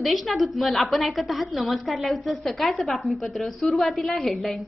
सुदेशना धुतमल आपण ऐकत आहात नमस्कार लाईव्हचं सकाळचं बातमीपत्र सुरुवातीला हेडलाईन्स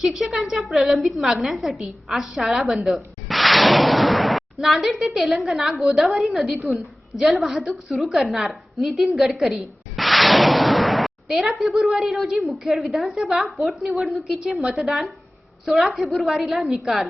शिक्षकांच्या प्रलंबित मागण्यांसाठी आज शाळा बंद. नांदेड ते तेलंगणा गोदावरी नदीतून जलवाहतूक सुरू करणार नितीन गडकरी. तेरा फेब्रुवारी रोजी मुखेड विधानसभा पोटनिवडणुकीचे मतदान सोळा फेब्रुवारीला निकाल.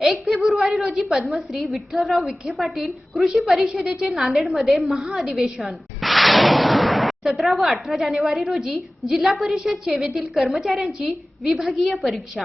एक फेब्रुवारी रोजी पद्मश्री विठ्ठलराव विखे पाटील कृषी परिषदेचे नांदेडमध्ये महाअधिवेशन. सतरा व अठरा जानेवारी रोजी जिल्हा परिषद सेवेतील कर्मचाऱ्यांची विभागीय परीक्षा.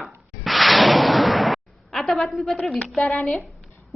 आता बातमीपत्र विस्ताराने.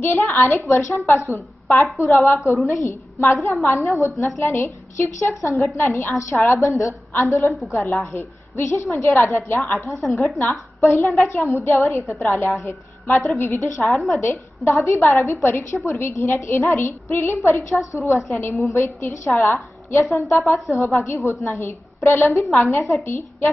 गेल्या अनेक वर्षांपासून पाठपुरावा करूनही मागण्या मान्य होत नसल्याने शिक्षक संघटनांनी आज शाळा बंद आंदोलन पुकारलं आहे. विशेष म्हणजे राज्यातल्या अठरा संघटना पहिल्यांदाच या मुद्द्यावर एकत्र आल्या आहेत. मात्र विविध शाळांमध्ये दहावी बारावी परीक्षेपूर्वी घेण्यात येणारी प्रिलिम परीक्षा सुरू असल्याने मुंबईतील शाळा या संतापात सहभागी होत नाहीत. प्रलंबित मागण्यासाठी या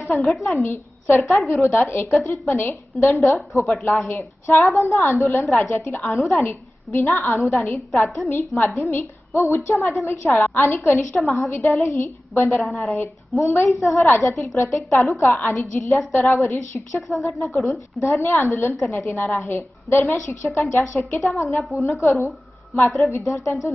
संघटनांनी सरकार विरोधात एकत्रितपणे दंड ठोपटला आहे. शाळा बंद आंदोलन राज्यातील अनुदानित विना अनुदानित प्राथमिक माध्यमिक व उच्च माध्यमिक शाळा आणि कनिष्ठ महाविद्यालयही बंद राहणार आहेत. मुंबईसह राज्यातील प्रत्येक तालुका आणि जिल्हा स्तरावरील शिक्षक संघटनाकडून धरणे आंदोलन करण्यात येणार आहे. दरम्यान शिक्षकांच्या शक्य त्या मागण्या पूर्ण करू मात्र विद्यार्थ्यांचं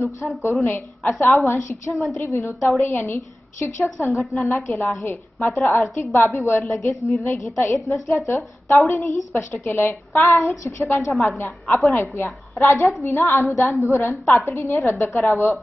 नुकसान करू नये असं आवाहन शिक्षण मंत्री विनोद तावडे यांनी शिक्षक संघटनांना केला आहे. मात्र आर्थिक बाबीवर लगेच निर्णय घेता येत नसल्याचं तावडेनेही स्पष्ट केलंय. काय आहेत शिक्षकांच्या मागण्या? आपण ऐकूया. राज्यात विना अनुदान धोरण तातडीने रद्द करावं.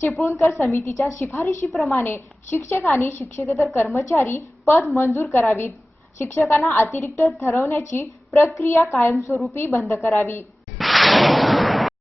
चिपळूणकर समितीच्या शिफारशीप्रमाणे शिक्षक आणि शिक्षकेतर कर्मचारी पद मंजूर करावीत. शिक्षकांना अतिरिक्त ठरवण्याची प्रक्रिया कायमस्वरूपी बंद करावी.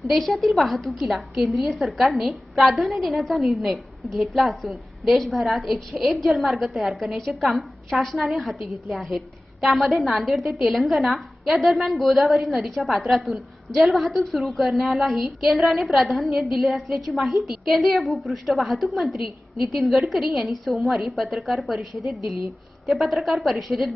देशातील वाहतुकीला केंद्रीय सरकारने प्राधान्य देण्याचा निर्णय घेतला असून देशभरात एकशे एक जलमार्ग तयार करण्याचे काम शासनाने हाती घेतले आहेत. त्यामध्ये नांदेड ते तेलंगणा या दरम्यान गोदावरी नदीच्या पात्रातून जलवाहतूक सुरू करण्यालाही केंद्राने प्राधान्य दिले असल्याची माहिती केंद्रीय भूपृष्ठ वाहतूक मंत्री नितीन गडकरी यांनी सोमवारी पत्रकार परिषदेत दिली. ते पत्रकार परिषदेत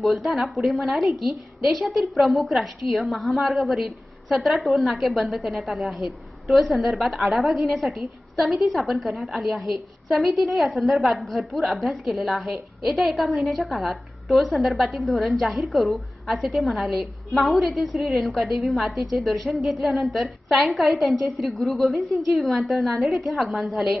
बोलताना पुढे म्हणाले की देशातील प्रमुख राष्ट्रीय महामार्गावरील सतरा टोल नाके बंद करण्यात आले आहेत. टोल संदर्भात आढावा घेण्यासाठी समिती स्थापन करण्यात आली आहे. समितीने या संदर्भात भरपूर अभ्यास केलेला आहे. येत्या एका महिन्याच्या काळात टोल संदर्भातील धोरण जाहीर करू असे ते म्हणाले. माहूर येथील श्री रेणुकादेवी मातेचे दर्शन घेतल्यानंतर सायंकाळी त्यांचे श्री गुरु गोविंद सिंगजी विमानतळ नांदेड येथे आगमन झाले.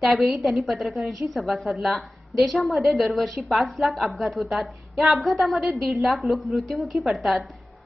त्यावेळी त्यांनी पत्रकारांशी संवाद साधला. देशामध्ये दरवर्षी पाच लाख अपघात होतात. या अपघातामध्ये दीड लाख लोक मृत्युमुखी पडतात.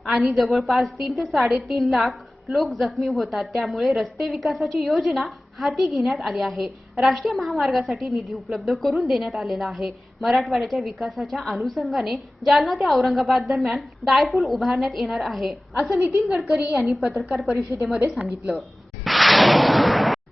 आणि जवळपास तीन ते साडेतीन लाख लोक जखमी होतात. त्यामुळे रस्ते विकासाची योजना हाती घेण्यात आली आहे. राष्ट्रीय महामार्गासाठी निधी उपलब्ध करून देण्यात आलेला आहे. मराठवाड्याच्या विकासाच्या अनुषंगाने जालना ते औरंगाबाद दरम्यान डायपूल उभारण्यात येणार आहे असं नितीन गडकरी यांनी पत्रकार परिषदेमध्ये सांगितलं.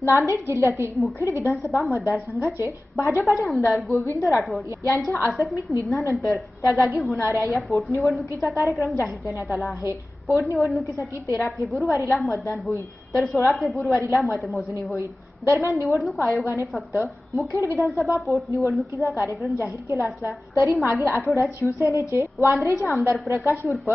नांदेड जिल्ह्यातील मुखेड विधानसभा मतदारसंघाचे भाजपाचे आमदार गोविंद राठोड यांच्या आकस्मिक निधनानंतर त्या जागी होणाऱ्या या पोटनिवडणुकीचा कार्यक्रम जाहीर करण्यात आला आहे. पोटनिवडणुकीसाठी तेरा फेब्रुवारीला मतदान होईल तर सोळा फेब्रुवारीला मतमोजणी होईल. दरम्यान निवडणूक आयोगाने फक्त मुखेड विधानसभा पोटनिवडणुकीचा कार्यक्रम जाहीर केला असला तरी मागील आठवड्यात शिवसेनेचे वांद्रेचे आमदार प्रकाश उर्फ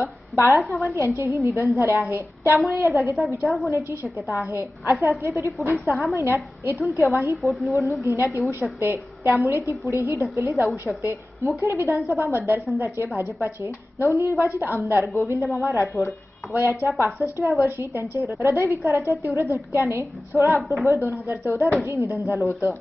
बाळा सावंत यांचेही निधन झाले आहे. त्यामुळे या जागेचा विचार होण्याची शक्यता आहे. असे असले तरी पुढील सहा महिन्यात येथून केव्हाही पोटनिवडणूक घेण्यात येऊ शकते. त्यामुळे ती पुढेही ढकलली जाऊ शकते. मुखेड विधानसभा मतदारसंघाचे भाजपाचे नवनिर्वाचित आमदार गोविंद मामा राठोड वयाच्या पासष्टव्या वर्षी त्यांचे हृदयविकाराच्या तीव्र झटक्याने सोळा ऑक्टोबर दोन हजार चौदा रोजी निधन झालं होतं.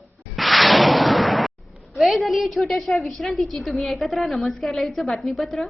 वेळ झाली छोट्याशा विश्रांतीची. तुम्ही ऐकत राहा नमस्कार लाईव्हचं बातमीपत्र.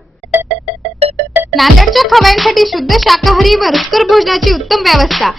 नांदेडच्या खवयांसाठी शुद्ध शाकाहारी व रुचकर भोजनाची उत्तम व्यवस्था.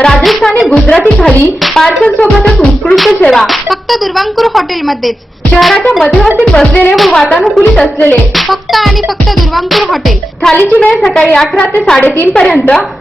राजस्थानी गुजराती थाली पार्सल सोबतच उत्कृष्ट सेवा. फक्त दुर्वांकूर हॉटेलमध्येच. शहराच्या मध्यवर्ती बसलेले व वातानुकूलित असलेले. फक्त आणि फक्त दुर्वांपूर हॉटेल. थालीची वेळ सकाळी अकरा ते साडेतीन पर्यंत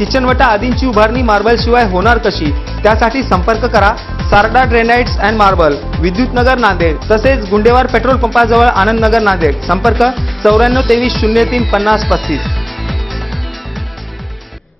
किचनवटा आदींची उभारणी मार्बल शिवाय होणार कशी? त्यासाठी संपर्क करा. सारडा ग्रेनाइट्स अँड मार्बल विद्युत नगर नांदेड तसेच गुंडेवार पेट्रोल पंपाजवळ आनंद नगर नांदेड. संपर्क चौऱ्याण्णव तेवीस शून्य तीन पन्नास पस्तीस.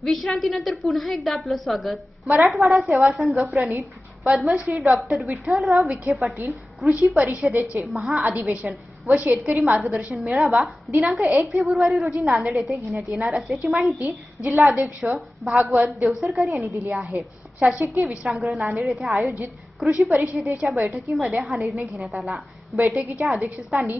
विश्रांतीनंतर पुन्हा एकदा आपलं स्वागत. मराठवाडा सेवा संघ प्रणित पद्मश्री डॉक्टर विठ्ठलराव विखे पाटील कृषी परिषदेचे महाअधिवेशन. व शेतकरी मार्गदर्शन मेळावा. दिनांक एक फेब्रुवारी रोजी नांदेड येथे घेण्यात येणार असल्याची माहिती जिल्हा अध्यक्ष भागवत देवसरकर यांनी दिली आहे. शासकीय विश्रामगृह नांदेड येथे आयोजित कृषी परिषदेच्या बैठकीमध्ये हा निर्णय घेण्यात आला. बैठकीच्या अध्यक्षस्थानी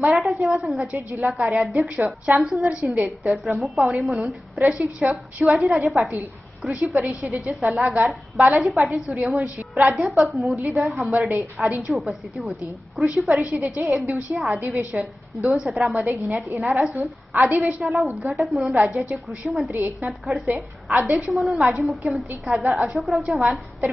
मराठा सेवा संघाचे जिल्हा कार्याध्यक्ष श्यामसुंदर शिंदे तर प्रमुख पाहुणे म्हणून प्रशिक्षक शिवाजीराजे पाटील कृषी परिषदेचे सल्लागार बालाजी पाटील सूर्यवंशी प्राध्यापक मुरलीधर हंबर्डे आदींची उपस्थिती होती. कृषी परिषदेचे एक दिवसीय अधिवेशन दोन सत्रामध्ये घेण्यात येणार असून अधिवेशनाला उद्घाटक म्हणून राज्याचे कृषी मंत्री एकनाथ खडसे अध्यक्ष म्हणून माजी मुख्यमंत्री खासदार अशोकराव चव्हाण तर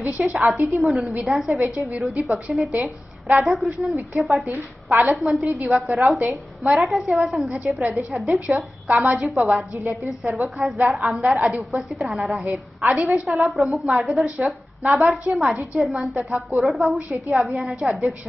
विशेष अतिथी म्हणून विधानसभेचे विरोधी पक्षनेते राधाकृष्णन विखे पाटील पालकमंत्री दिवाकर रावते मराठा सेवा संघाचे प्रदेशाध्यक्ष कामाजी पवार जिल्ह्यातील सर्व खासदार आमदार आदी उपस्थित राहणार आहेत. अधिवेशनाला प्रमुख मार्गदर्शक नाबार्डचे माजी चेअरमन तथा कोरडवाहू शेती अभियानाचे अध्यक्ष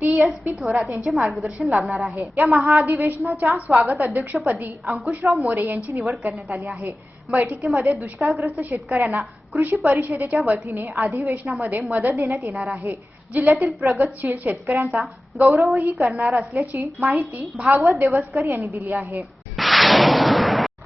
टी एस पी थोरात यांचे मार्गदर्शन लाभणार आहे. या महाअधिवेशनाच्या स्वागत अध्यक्षपदी अंकुशराव मोरे यांची निवड करण्यात आली आहे. बैठकीमध्ये दुष्काळग्रस्त शेतकऱ्यांना कृषी परिषदेच्या वतीने अधिवेशनामध्ये मदत देण्यात येणार आहे. जिल्ह्यातील प्रगतशील शेतकऱ्यांचा गौरवही करणार असल्याची माहिती भागवत देवस्कर यांनी दिली आहे.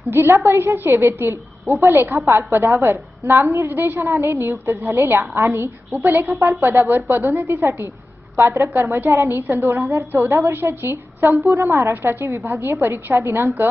जिल्हा परिषद सेवेतील उपलेखापाल पदावर नामनिर्देशनाने नियुक्त झालेल्या आणि उपलेखापाल पदावर पदोन्नतीसाठी पात्र कर्मचाऱ्यांनी सन दोन हजार चौदा वर्षाची संपूर्ण महाराष्ट्राची विभागीय परीक्षा दिनांक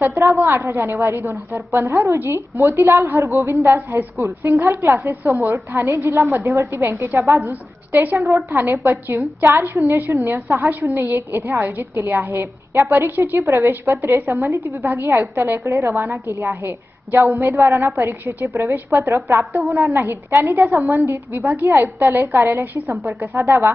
सतरा व अठरा जानेवारी दोन हजार पंधरा रोजी Motilal Hargovindas high school Singhal classes समोर ठाणे जिल्हा मध्यवर्ती बँकेच्या बाजूस स्टेशन रोड ठाणे पश्चिम चार शून्य शून्य सहा शून्य एक येथे आयोजित केली आहे. या परीक्षेची प्रवेशपत्रे संबंधित विभागीय आयुक्तालयाकडे रवाना केली आहे. ज्या उमेदवारांना परीक्षेचे प्रवेशपत्र प्राप्त होणार नाहीत त्यांनी त्या संबंधित विभागीय आयुक्तालय कार्यालयाशी संपर्क साधावा.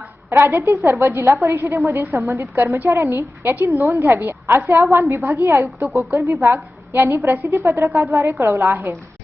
राज्यातील सर्व जिल्हा परिषदेमधील संबंधित कर्मचाऱ्यांनी याची नोंद घ्यावी असे आवाहन विभागीय आयुक्त कोकण विभाग यांनी प्रसिद्धी पत्रकाद्वारे कळवलं आहे.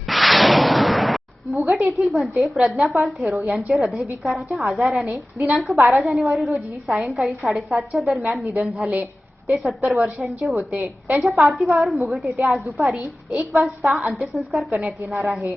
मुगट येथील भंते प्रज्ञापाल थेरो यांचे हृदयविकाराच्या आजाराने दिनांक बारा जानेवारी रोजी सायंकाळी साडेसातच्या दरम्यान निधन झाले. ते सत्तर वर्षांचे होते. त्यांच्या पार्थिवावर मुगट येथे आज दुपारी एक वाजता अंत्यसंस्कार करण्यात येणार आहे.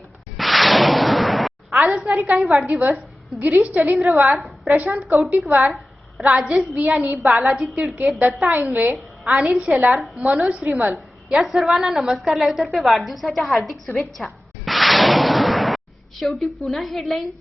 आज असणारे काही वाढदिवस गिरीश चलिंद्रवार प्रशांत कौटिकवार राजेश बियानी बालाजी तिडके दत्ता इंगळे अनिल शेलार मनोज श्रीमल या सर्वांना नमस्कार लाईव्हतर्फे वाढदिवसाच्या हार्दिक शुभेच्छा. शेवटी पुन्हा हेडलाईन्स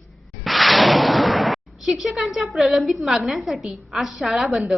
शिक्षकांच्या प्रलंबित मागण्यांसाठी आज शाळा बंद.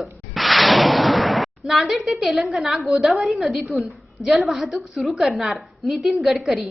नांदेड ते तेलंगणा गोदावरी नदीतून जलवाहतूक सुरू करणार नितीन गडकरी.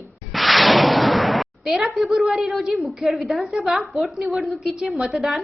तेरा फेब्रुवारी रोजी मुखेड विधानसभा पोटनिवडणुकीचे मतदान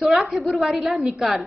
सोळा फेब्रुवारीला निकाल.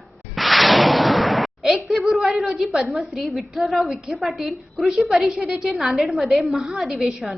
एक फेब्रुवारी रोजी पद्मश्री विठ्ठलराव विखे पाटील कृषी परिषदेचे नांदेडमध्ये महाअधिवेशन.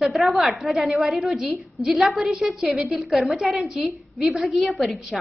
सतरा व अठरा जानेवारी रोजी जिल्हा परिषद सेवेतील कर्मचाऱ्यांची विभागीय परीक्षा.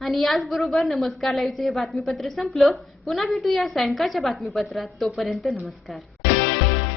आणि याचबरोबर नमस्कार लाईव्हचं हे बातमीपत्र संपलं. पुन्हा भेटूया सायंकाळच्या बातमीपत्रात. तोपर्यंत नमस्कार.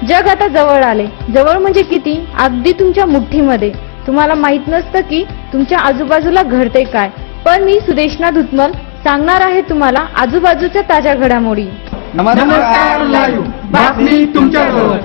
जग आता जवळ आले. जवळ म्हणजे किती? अगदी तुमच्या मुठ्ठीमध्ये. तुम्हाला माहीत नसतं की तुमच्या आजूबाजूला घडते काय. पण मी सुदेशना धुतमल सांगणार आहे तुम्हाला आजूबाजूच्या ताज्या घडामोडी. नमस्कार लाईव्ह. बातमी तुमच्याजवळ.